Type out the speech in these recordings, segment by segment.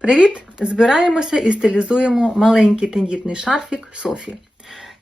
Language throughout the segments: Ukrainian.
Привіт! Збираємося і стилізуємо маленький тендітний шарфік Софі.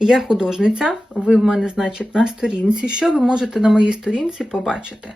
Я художниця, ви в мене, значить, на сторінці. Що ви можете на моїй сторінці побачити?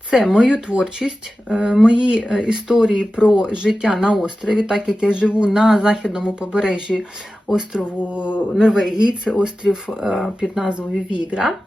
Це мою творчість, е, мої е, історії про життя на острові, так як я живу на західному побережжі острову Норвегії, це острів е, під назвою Вігра.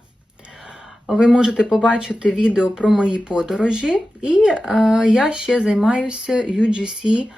Ви можете побачити відео про мої подорожі, і е, я ще займаюся UGC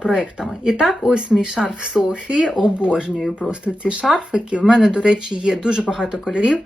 проектами. І так, ось мій шарф Софії. Обожнюю просто ці шарфики. В мене, до речі, є дуже багато кольорів.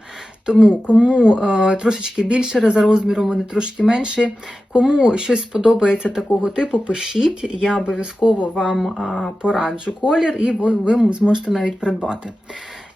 Тому кому е, трошечки більше за розміром, вони трошки менші. Кому щось сподобається такого типу, пишіть. Я обов'язково вам пораджу колір, і ви, зможете навіть придбати.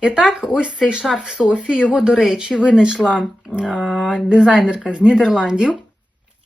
І так, ось цей шарф Софі, його, до речі, винайшла дизайнерка з Нідерландів.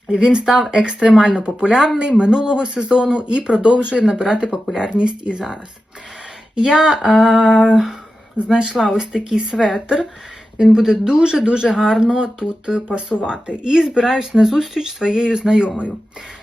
Він став екстремально популярний минулого сезону і продовжує набирати популярність і зараз. Я е, знайшла ось такий светр. Він буде дуже-дуже гарно тут пасувати. І збираюсь на зустріч своєю знайомою.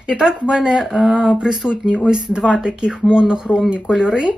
І так, в мене е, присутні ось два таких монохромні кольори. Е,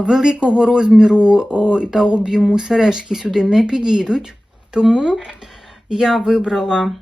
Великого розміру о, та об'єму сережки сюди не підійдуть. Тому я вибрала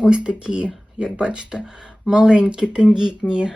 ось такі, як бачите, маленькі тендітні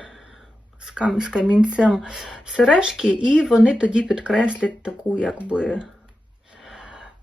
з кам- з камінцем сережки, і вони тоді підкреслять таку, якби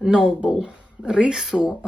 noble рису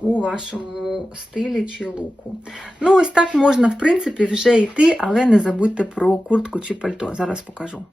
у вашому стилі чи луку. Ну, ось так можна, в принципі, вже йти, але не забудьте про куртку чи пальто. Зараз покажу.